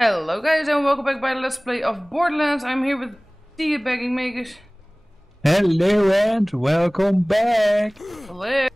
Hello guys and welcome back by the Let's Play of Borderlands. I'm here with the Begging Makers. Hello and welcome back. Hello.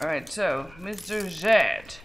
Alright, so, Mr. Zed.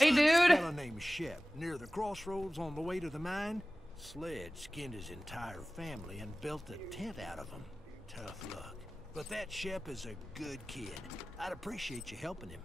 Hey dude! fella named Shep near the crossroads on the way to the mine. Sled skinned his entire family and built a tent out of them. Tough luck. But that Shep is a good kid. I'd appreciate you helping him.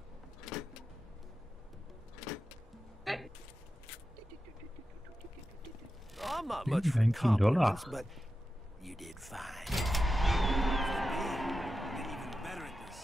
I'm not much for $19 compliments, but you did fine. Get even better at this.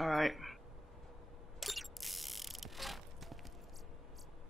Alright.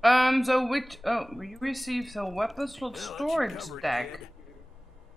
Um, so which, oh, you received a weapon slot Well, that should storage cover stack.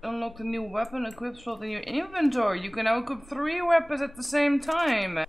Unlock the new weapon equip slot in your inventory. You can now equip three weapons at the same time.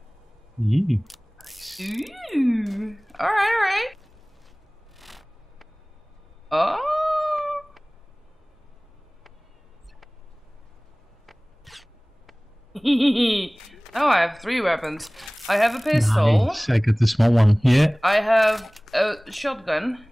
Yee. Ooh. Alright, alright. Oh. now I have three weapons. I have a pistol. Nice. I got the small one. Yeah. I have a shotgun.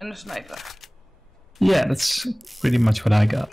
And a sniper. Yeah, that's pretty much what I got.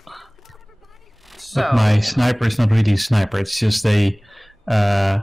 So, But my sniper is not really a sniper. It's just a uh,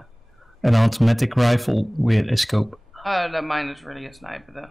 an automatic rifle with a scope. uh, that mine is really a sniper though.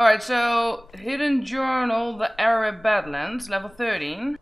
Alright, so Hidden Journal, the Arid Badlands, level 13.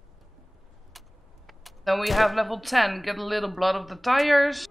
Then we have level 10, Get a Little Blood of the Tires.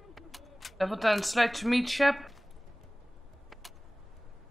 Level 10, Sledge Meet Shep.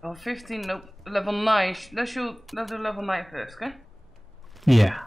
Level 15, nope. Level 9, let's, shoot, let's do level 9 first, okay? Yeah.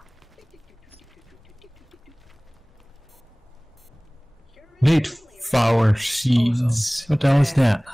Blade flower seeds. What the hell is that?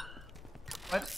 What?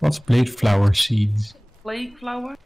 What's blade flower seeds? Plague Flower?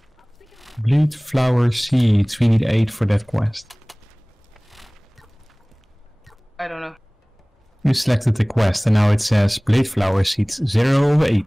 Blade flower seeds. We need eight for that quest. I don't know. You selected the quest and now it says blade flower seeds 0 of 8.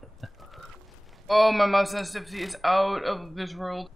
Oh, my mouse sensitivity is out of this world.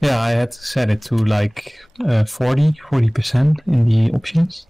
Yeah, I had to set it to like uh, 40, 40% in the options.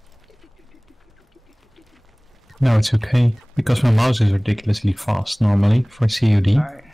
Now it's okay, because my mouse is ridiculously fast normally for COD. Alright.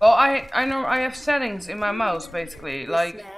Well, I I know I have settings in my mouse basically, like This man, Sledge,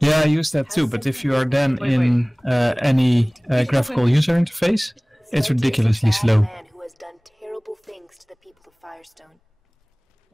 Yeah, I use that too, but if you are then Wait, in uh, any uh, graphical user interface, it's Sledge is a ridiculously slow. man who has done terrible things to the people of Firestone.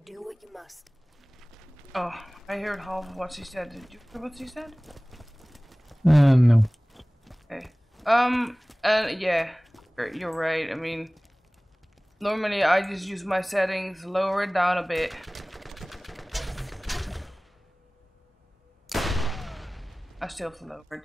Do what you must. oh, I heard half of what she said. Did you hear what she said? Uh, no. Okay. Um, and yeah, you're, you're right. I mean, normally I just use my settings, lower it down a bit. I still have to lower.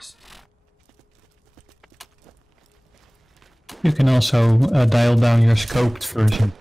You can also uh, dial down your scoped version.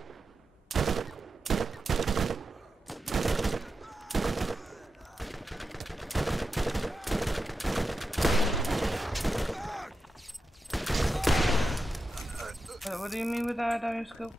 What do you mean with down your scope?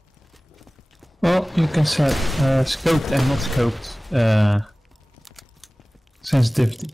Well, you can set uh, scoped and not scoped uh, sensitivity.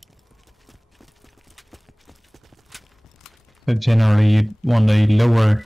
But generally, you want a lower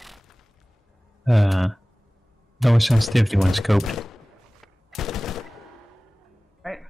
uh, lower sensitivity when scoped. Right.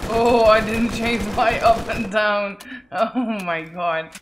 Oh, I didn't change my up and down. Oh my god.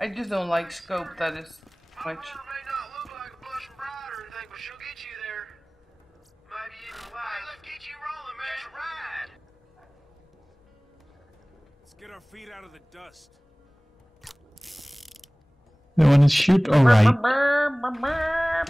I just don't like scope that is much. Well, may not look like bush bride or anything, but she'll get you there. Maybe even a Hey, let's get you rolling, man. ride. Let's get our feet out of the dust. You want to shoot? Alright.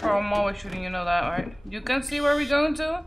Oh, I'm always shooting, you know that, right? You can see where we're going to?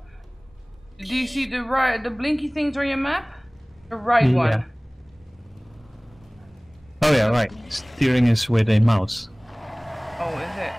Do you see the right, the blinky things on your map? The right Yeah. one. Oh yeah, right. Steering is with a mouse. Oh, is it?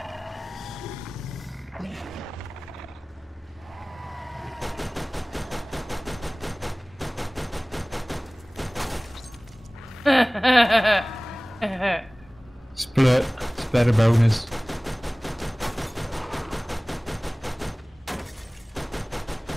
Split, splatter bonus.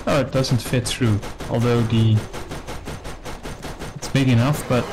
Oh, it doesn't fit through. Although the it's big enough, but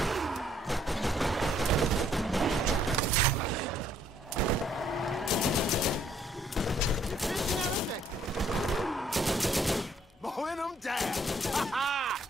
Mowing them down. Ha ha!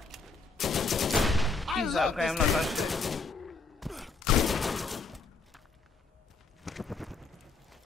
He's okay, I'm not touching it.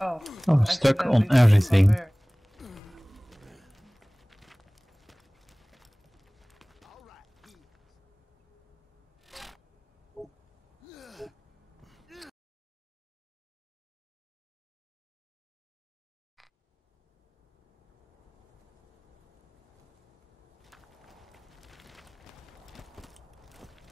Oh. oh, I stuck accidentally on everything. bear.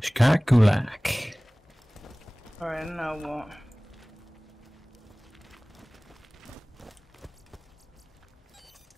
Skakulak. Alright, now what?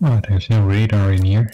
Oh, there's no radar in here.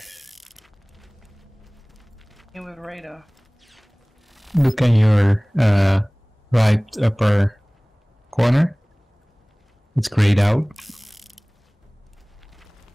You with radar. Look in your uh, right upper corner. It's grayed out.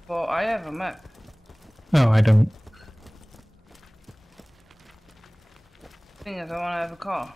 Well, I have a map. Oh, I don't. Thing is, I want to have a car.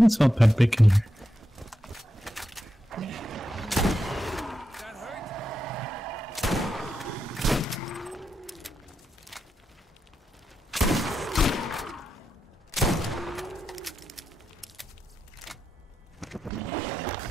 It's not that big in here.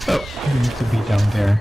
Oh, you need to be down there.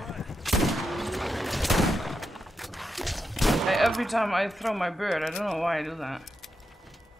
Hey, every time I throw my bird, I don't know why I do that.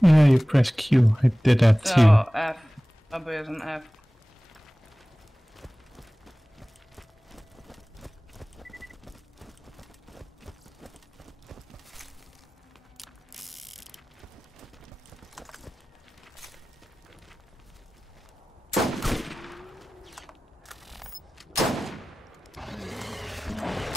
Yeah, you press Q. I did that too. Oh, F. My bird's an F.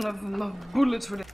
Don't have enough bullets for this.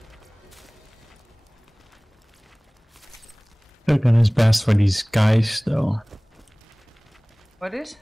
Shotgun is best for these guys, though. What is?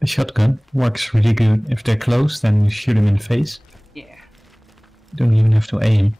The shotgun works really good. If they're close, then you shoot them in the face. Yeah. You don't even have to aim.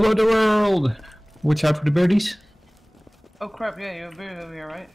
Of the world! Watch out for the birdies. Oh crap, yeah, you have a bird over here, right?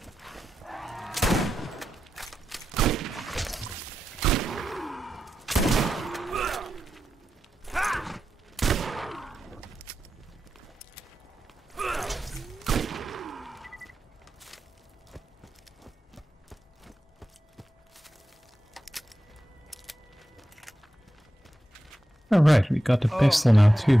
Alright, we got the Oh. pistol now too.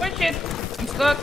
Wait, shit! I'm stuck!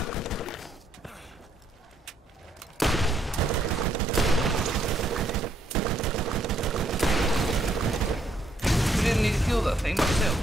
We didn't need to kill that thing, but still.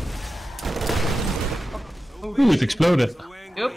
Ooh, it exploded. Yep.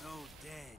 So dead.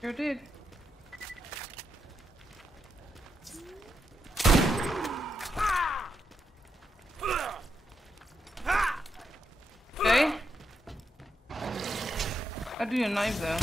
Sure did. Okay. I do your knife though.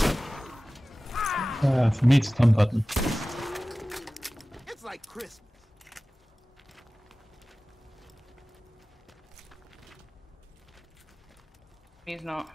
Uh, for me, it's thumb button. It's like Christmas. He's not.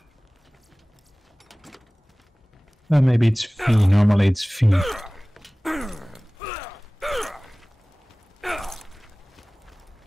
Uh, maybe it's V. Normally it's V.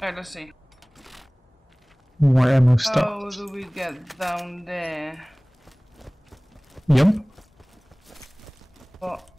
Alright, let's see. More ammo How do we get down there? Yep. Well,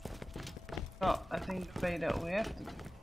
no, I think the way that we have to. Ooh,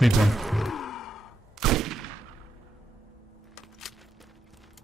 big one.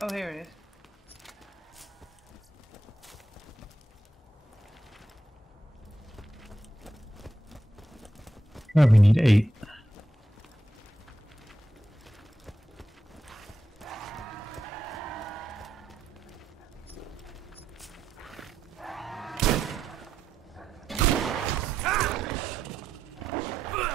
Oh, here it is. Oh, we need eight.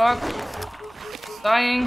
Fuck. Dying.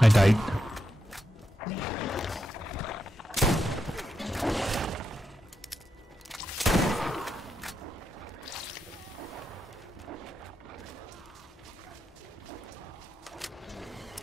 I died.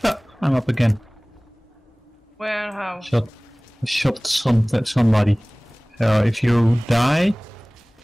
Ah, I'm up again. Where how? Shot, shot some somebody. So if you die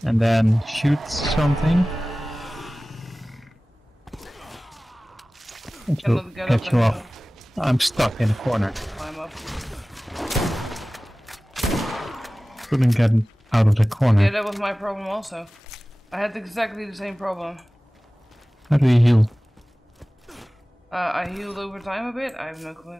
and then shoot something, it will get up catch you off. I'm stuck in a corner. Climb up. Couldn't get out of the corner. Yeah, that was my problem also. I had exactly the same problem. How do you heal? Uh, I healed over time a bit. I have no clue.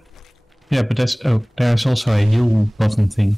Yeah, but there's oh, there's also a heal button thing.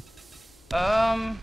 Um,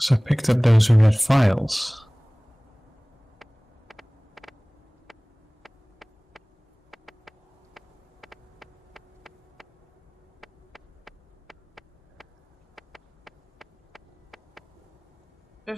So I picked up those red files.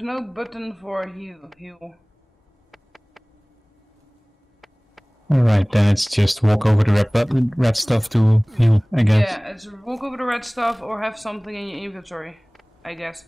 There's no button for heal. Heal. Alright, then it's just walk over the red button, red stuff to heal, I guess. Yeah, it's walk over the red stuff or have something in your inventory. I guess.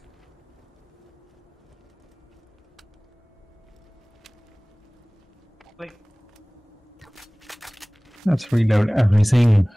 Let's reload everything.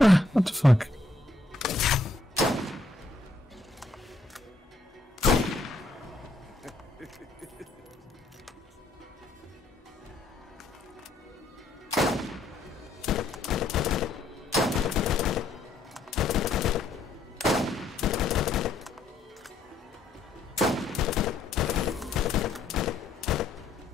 Ah, what the fuck?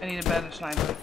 I need a better sniper.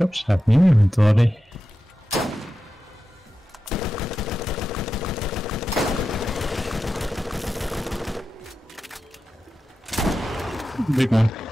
Oops, have new inventory. Big one.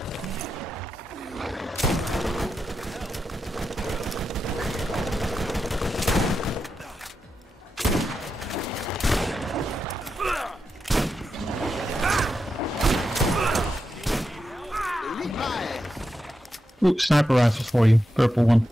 Ooh, sniper rifle for you, purple one.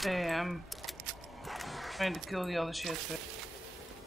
Okay, I'm trying to kill the other shit. But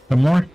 One more?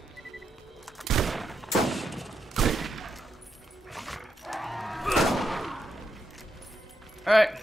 Alright.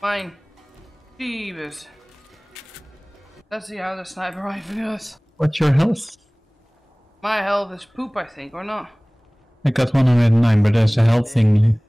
Fine. Jeebus. Let's see how the sniper rifle goes. What's your health? My health is poop, I think, or not? I got 109, but there's a health thing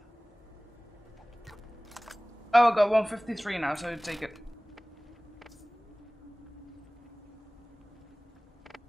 Oh, I got 153 now, so you take it.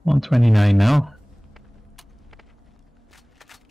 129 now.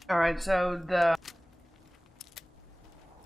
Alright, so the...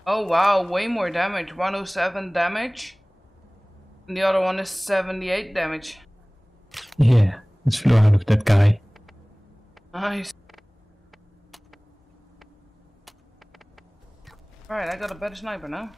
Oh wow, way more damage. 107 damage. And the other one is 78 damage. Yeah, let's flew out of that guy. Nice. Alright, I got a better sniper now.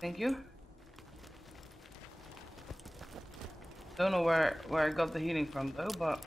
Thank you. Don't know where, where I got the healing from though, but...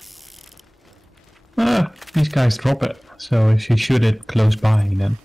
Ah, these guys drop it, so if you shoot it close by, then.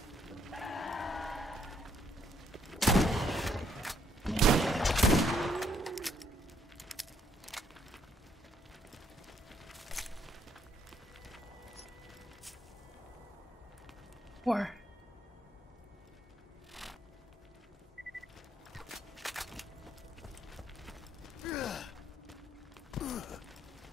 Where?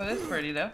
Oh, that's pretty though.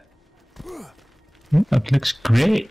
Hmm, That looks great.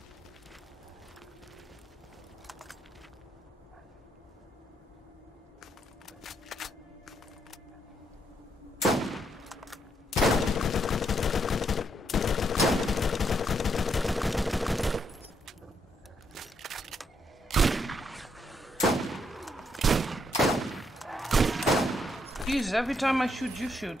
Jesus, every time I shoot, you shoot.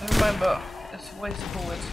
But it's a waste of bullets.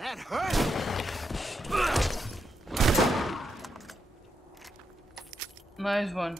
That hurt! Nice one.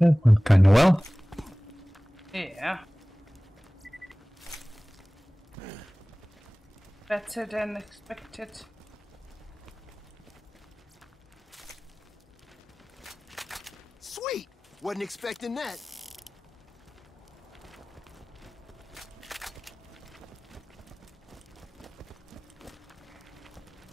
That went kinda well. Yeah. Better than expected. Sweet! Wasn't expecting that.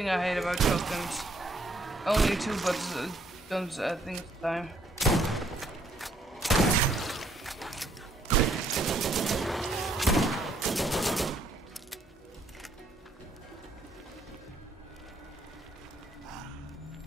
thing I hate about shotguns. Only two but uh, guns uh, I think it's time.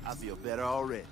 I feel better already.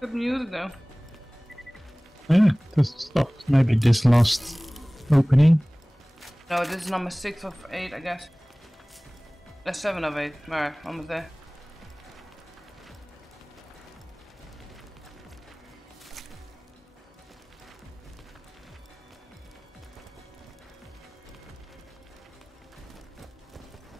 Good music though. Yeah, this stuff. Maybe this last opening. No, this is number six of eight, I guess. That's seven of eight. Alright, almost there.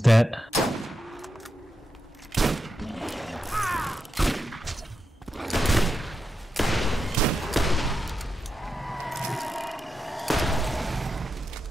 Dead.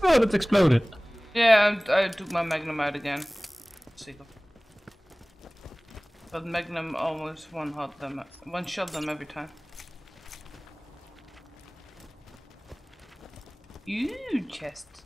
Oh, that exploded. Yeah, I, I took my Magnum out again. Sick. But Magnum almost one hot them, one shot them every time. Ooh, chest.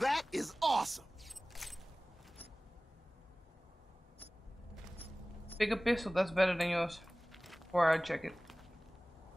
That is awesome! Bigger pistol, that's better than yours. Or I check it.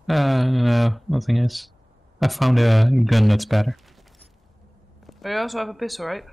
Uh, no, nothing is. I found a gun that's better. But you also have a pistol, right?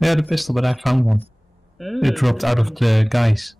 Yeah, the pistol, but I found one. It dropped out of the guys.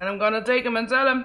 And I'm gonna take him and sell him.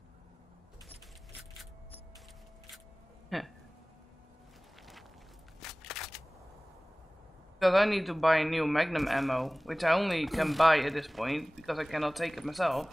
Because I need to buy a new Magnum ammo, which I only can buy at this point because I cannot take it myself.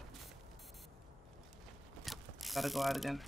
Gotta go out again.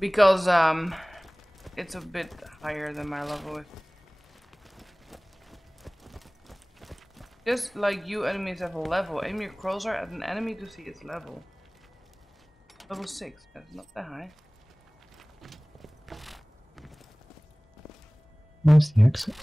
Because um, it's a bit higher than my level is. Just like you enemies have a level, aim your cursor at an enemy to see its level. Level 6, that's not that high. Where's the exit?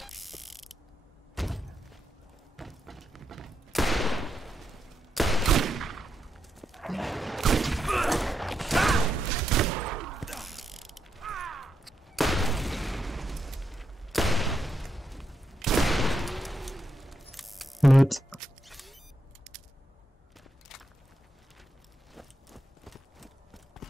What?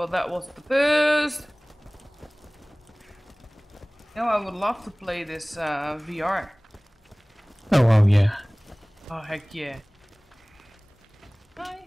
Well, that was the first. You know, I would love to play this uh, VR. Oh, wow, yeah. Oh, heck yeah. Hi.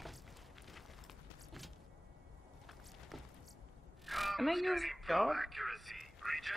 Can I use? Accuracy.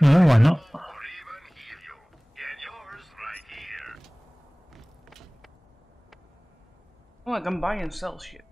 Yeah, why not? Or even heal you. Get yours right here. Oh, I can buy and sell shit.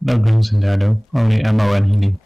No guns in there though, only ammo and healing.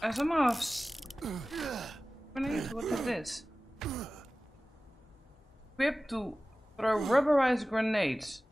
Have grenades. What is this? Equipped to throw rubberized grenades.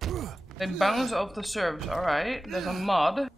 They bounce off the surface. Alright, there's a mod.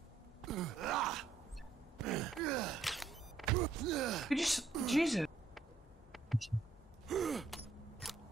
Could you s- Jesus.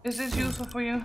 Is this useful for you?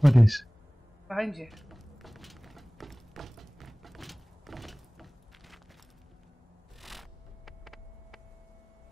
What is? Behind you.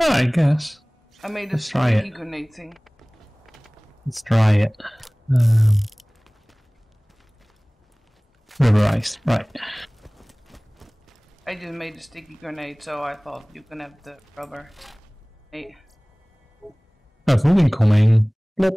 Oh, I guess. I made a Let's try sticky it. grenade thing. Let's try it. Um, rubberized, right. I just made a sticky grenade, so I thought you can have the rubber. Hey. Food incoming. Plop.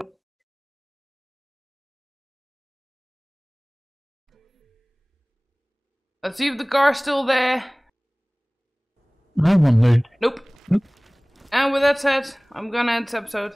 Let's see if the car's still there. I wondered. Nope. Nope. And with that said, I'm gonna end this episode.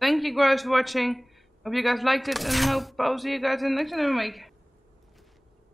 Thank you guys for watching. Hope you guys liked it and hope I'll see you guys in the next one we make.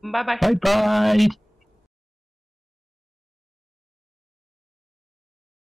Bye bye. Bye bye.